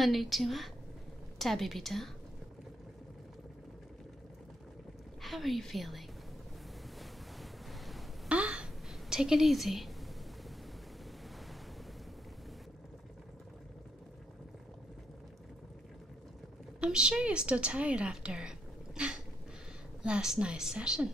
Konnichiwa, Tabibita. How are you feeling? Ah, take it easy. I'm sure you're still tired after last night's session.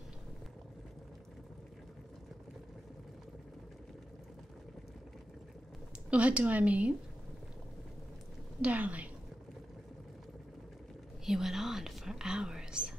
What do I mean? Darling, He went on for hours.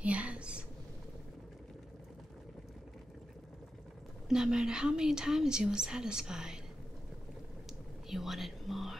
Yes. No matter how many times you were satisfied, you wanted more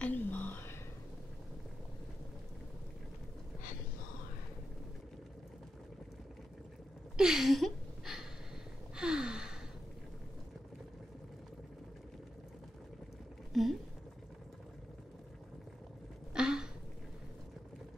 and more and more. hmm? Ah,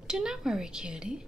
do not worry, cutie.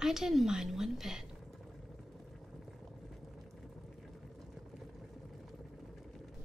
I didn't mind one bit.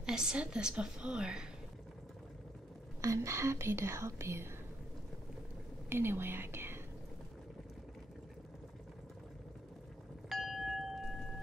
I said this before. I'm happy to help you any way I can.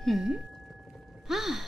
Hmm? Ah.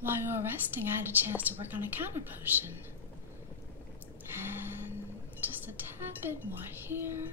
While you were resting, I had a chance to work on a counter potion. And just a tad bit more here.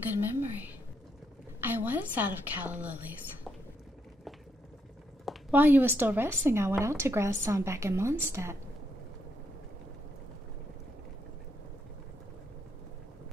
Good memory. I was out of calla lilies. While you were still resting, I went out to grab some back in Mondstadt.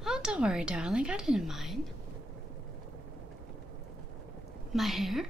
Oh, don't worry, darling. I didn't mind. My hair?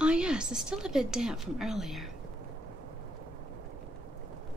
Oh, yes, it's still a bit damp from earlier.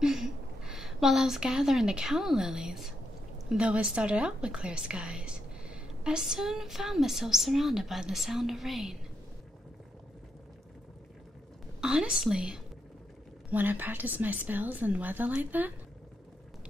While I was gathering the calla lilies, though it started out with clear skies, I soon found myself surrounded by the sound of rain. Honestly, when I practice my spells in weather like that,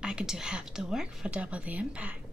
I could do half the work for double the impact.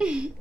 I'm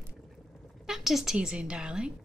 just teasing, darling.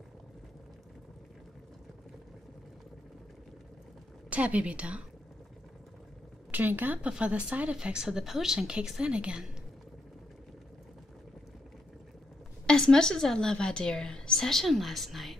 Tabibita. Drink up before the side effects of the potion kicks in again. As much as I love dear session last night,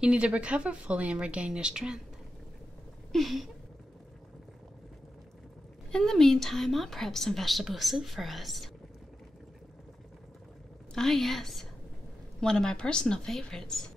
you need to recover fully and regain your strength. In the meantime, I'll prep some vegetable soup for us. Ah, yes, one of my personal favorites.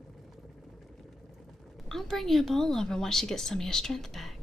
I'll bring you a bowl over once you get some of your strength back.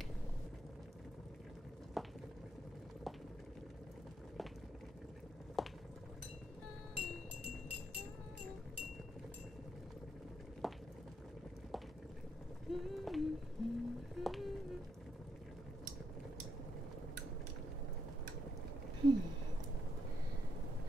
Hmm.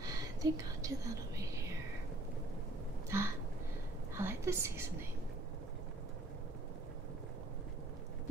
I think I'll do that over here. Ah, I like the seasoning.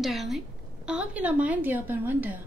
Darling, I hope you don't mind the open window.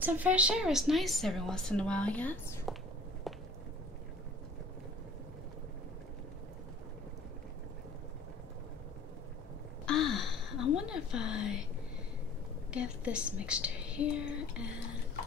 Some fresh air is nice every once in a while, yes? Ah, I wonder if I get this mixture here and.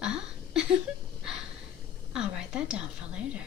Ah, I'll write that down for later.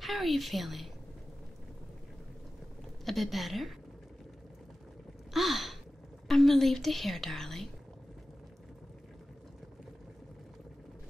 How are you feeling? A bit better? Ah, I'm relieved to hear, darling.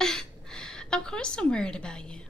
of course, I'm worried about you.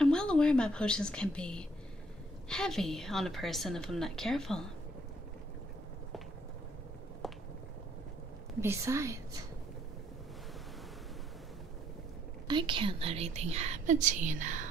I'm well aware my potions can be heavy on a person if I'm not careful. Besides, I can't let anything happen to you now.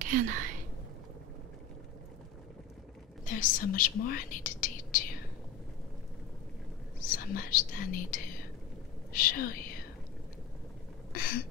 Can I? There's so much more I need to teach you. So much that I need to show you.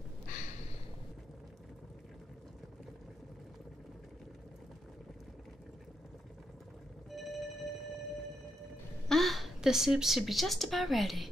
ah, the soup should be just about ready.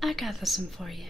I got this one for you.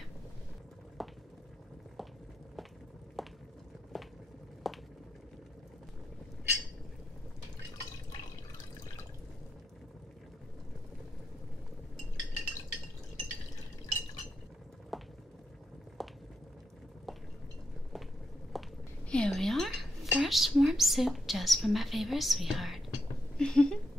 Here we are. Fresh, warm soup just for my favorite sweetheart.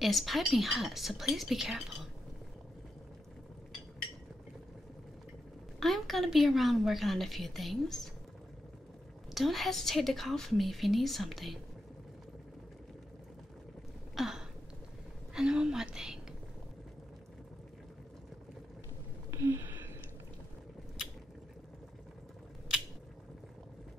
it's piping hot, so please be careful. I'm gonna be around working on a few things. Don't hesitate to call for me if you need something. Oh, and one more thing.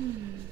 Mm.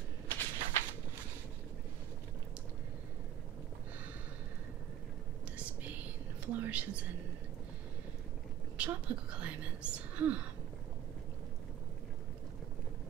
The Spain flourishes in tropical climates, huh?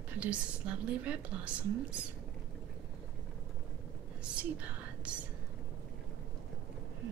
Produces lovely red blossoms and sea. Hmm.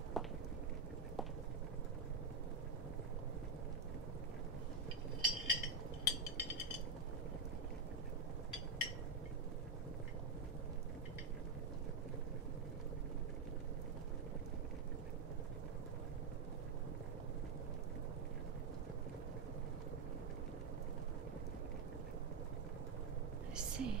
I see.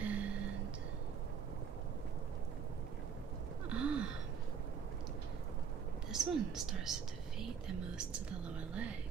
And ah, this one starts to defeat and moves to the lower legs.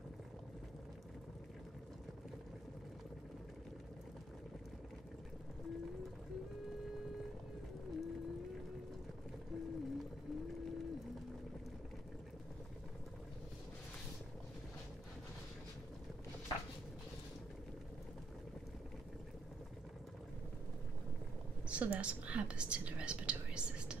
So that's what happens to the respiratory system.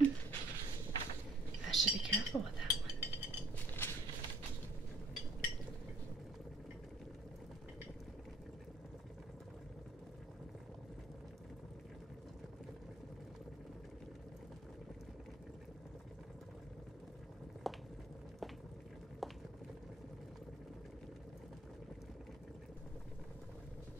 Mm. I should be careful with that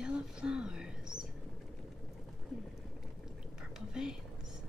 Yellow flowers. Hmm. Purple veins.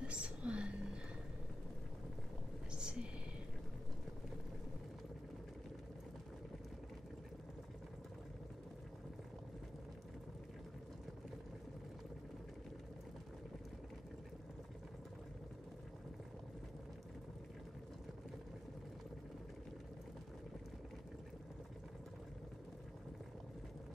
This one. Let's see.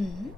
Hmm.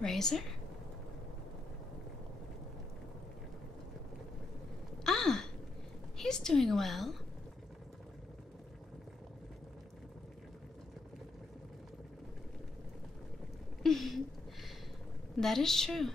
Razor? Ah, he's doing well. that is true.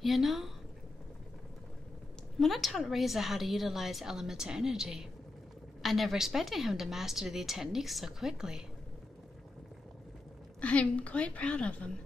You know, taught Razor how to utilize elemental energy, I never expected him to master the techniques so quickly. I'm quite proud of him.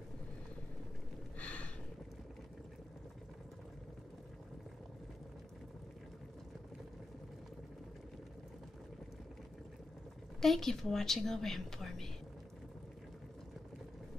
Thank you for watching over him for me.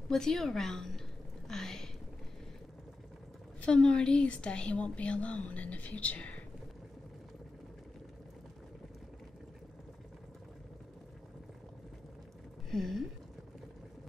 With you around, feel more at ease that he won't be alone in the future. Hmm?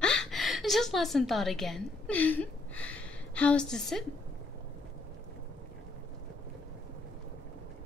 Ah, just lost in thought again. How's the soup?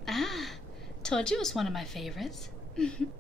Ah, told you it was one of my favorites.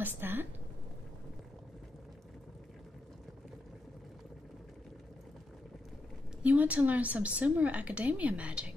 What's that? You want to learn some Sumeru Akademiya magic?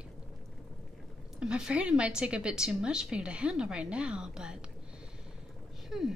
I'm afraid it might take a bit too much for you to handle right now, but. Hmm.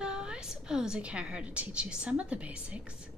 Though I suppose it can't hurt to teach you some of the basics.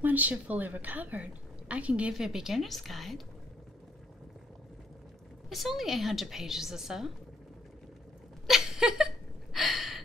Once you're fully recovered, I can give you a beginner's guide. It's only 800 pages or so.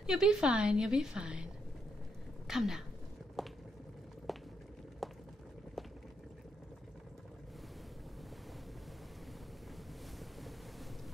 you'll be fine, you'll be fine. Come now.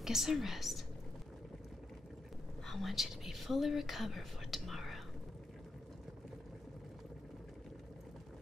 Get some rest. I want you to be fully recovered for tomorrow.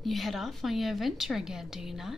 You head off on your adventure again, do you not?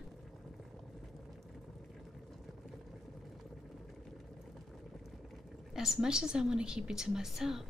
As much as I want to keep you to myself,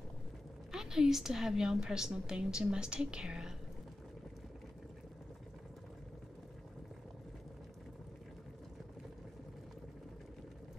I know you still have your own personal things you must take care of.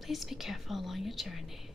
Please be careful along your journey.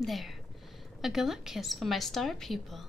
There, a good luck kiss for my star pupil.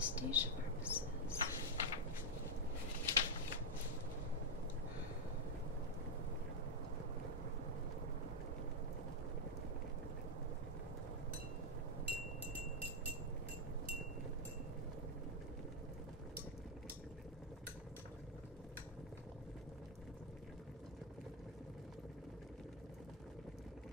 station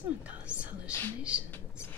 This one causes hallucinations.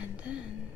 And then.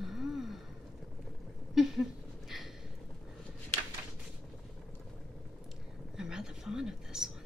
Ah. I'm rather fond of this one.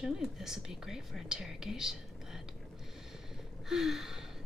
Surely this would be great for interrogation, but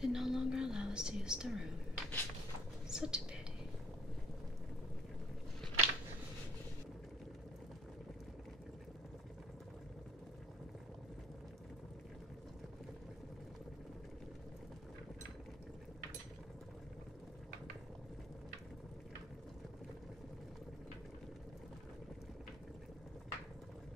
they no longer allow us to use the room. Such a pity.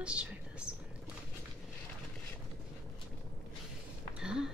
Let's try this one. Ah.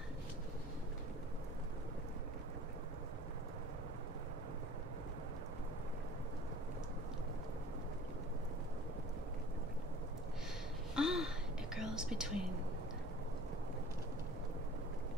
Ah, it grows between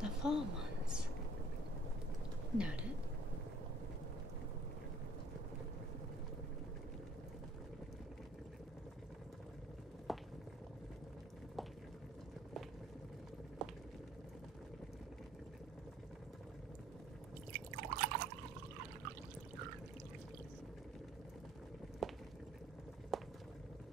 the fall months. Noted.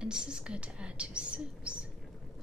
And this is good to add to soups.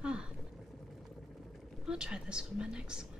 Ah, I'll try this for my next one.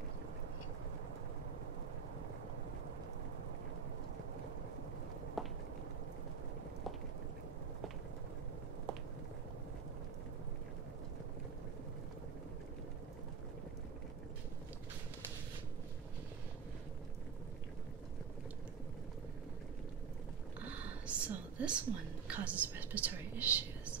This one causes respiratory issues,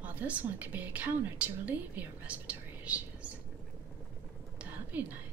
while this one could be a counter to relieve your respiratory issues. That'd be nice.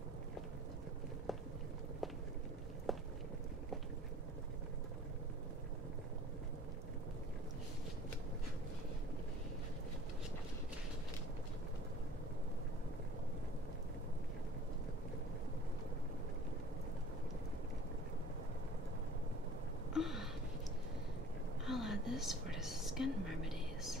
For the skin remedies.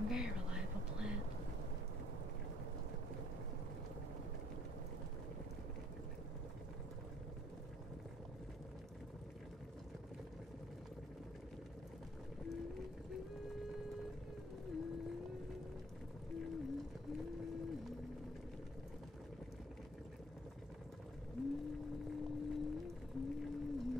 Very reliable plant.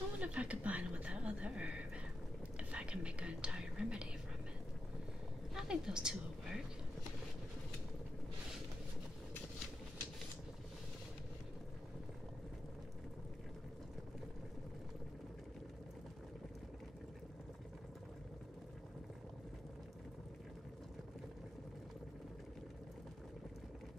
I wonder if I combine it with that other herb. If I can make an entire remedy from it. I think those two will work.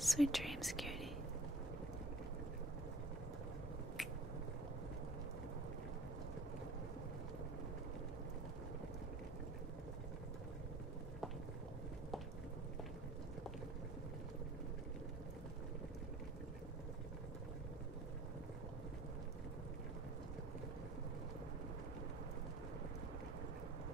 Sweet dreams, cutie.